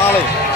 发了。